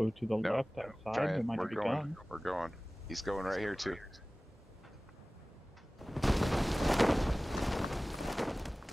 Go to the No, left no, outside. try There it. might We're going. gun. We're going. He's going right here too.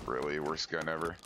Really, worst gun ever.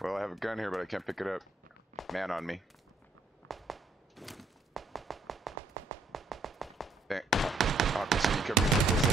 Well, I have a gun here, but I can't pick it up. Man on me. Officer, you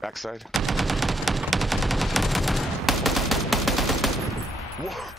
Backside. Whoa.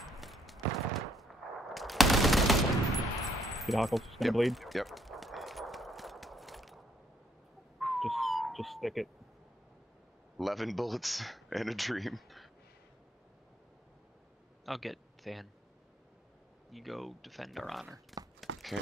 Get Hockles. It's gonna Yep. bleed. Yep. Just, just stick it. 11 bullets and a dream. I'll get Van. You go defend our honor. Okay.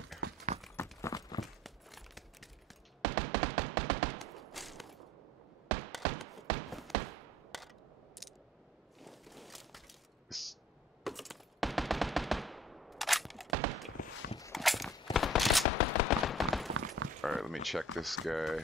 Let me check this guy.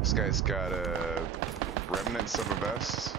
This guy's got a remnants of a vest.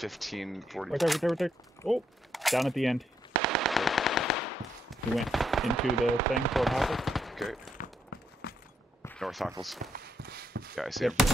1540. Right there, right there, right there. Oh, down at the end. He went into the thing toward Hockles. Okay. North Hockles. Yeah, I see Yep. him.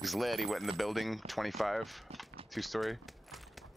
He's lit. He went in the building. 25. Two story.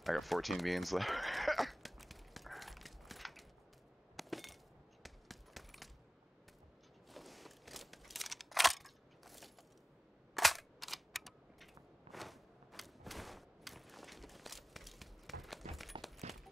I got 14 beans left.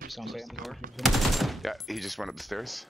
Just Sounds close the door. yeah, he just went up the stairs.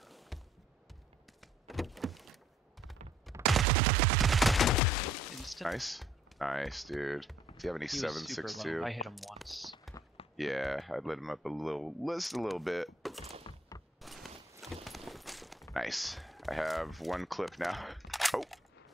Instant. Nice. Nice, dude. Do you have any He 762? I hit him once. Yeah, I'd lit him up a little, just a little bit. Nice. I have one clip now. Oh,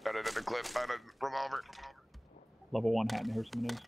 got another clip on a revolver. Level one hat, and here's some news.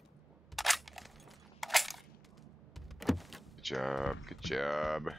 Job, good job.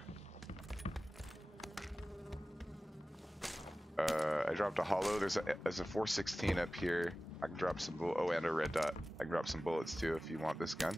Uh, I dropped a hollow. There's a there's a 416 up here. I can drop some bull. Oh, and a red dot. I can drop some bullets too if you want this gun.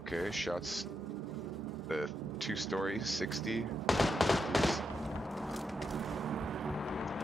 Okay, shots. The two story 60. I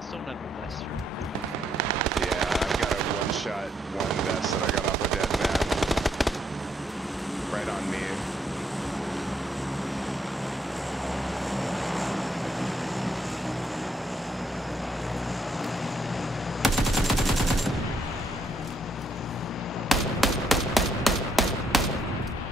still don't have a shot, one vest that I got off a dead man. Right on me.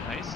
Nice.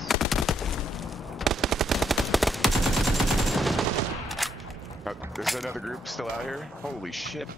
Oh, there's another group still out here. Holy shit.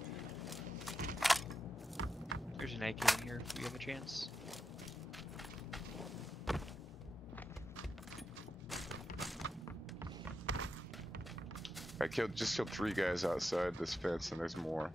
There's an AK in here if we have a chance. I killed just killed three guys outside this fence and there's more.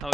Oh,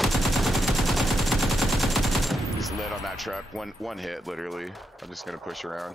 He's lit on that truck. One one hit, literally. I'm just gonna push around.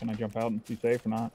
Can I jump out and be safe or not?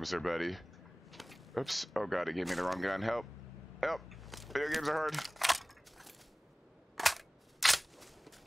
Comes there, buddy. Oops. Oh god, it gave me the wrong gun. Help. Help. Video games are hard.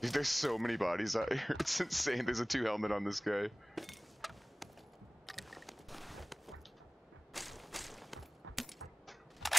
Dude, there's so many bodies out here. It's insane. There's a two helmet on this guy.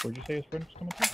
Where'd you say his friend was coming from?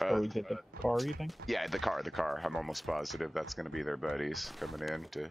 Uh, oh, is it the car, you think? yeah, the car, the car. I'm almost positive that's gonna be their buddies coming in to.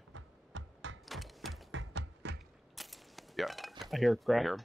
Yeah, I hear I crack. hear 'em.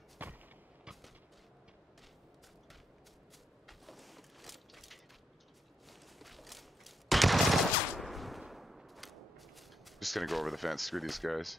Gonna go over the fence. Screw these guys.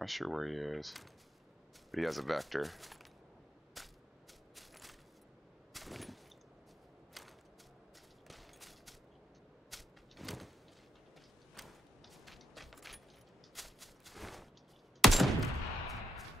Not sure where he is, but he has a vector.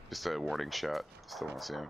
Just a warning shot. Still don't see him.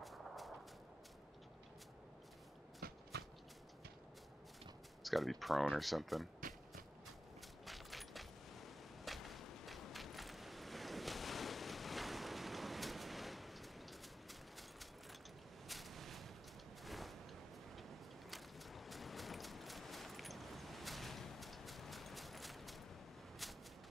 It's got to be prone or something.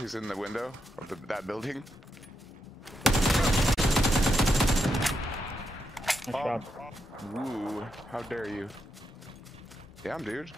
He's in the window of the, that building. Nice. Woo, how dare you. Damn, dude.